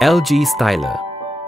LG Styler,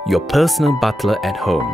your personal butler at home.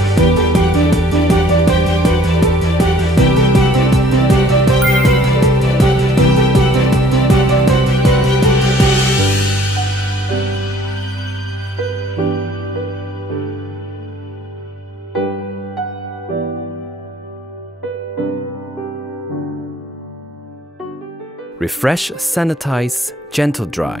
Refresh, sanitize, gentle dry.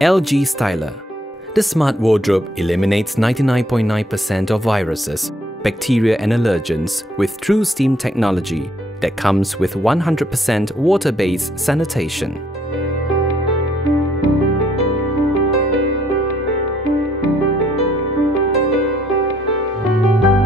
LG Styler. The smart wardrobe eliminates 99.9% of viruses, bacteria and allergens with true steam technology that comes with 100% water-based sanitation.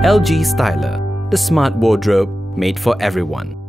LG Styler, the smart wardrobe made for everyone.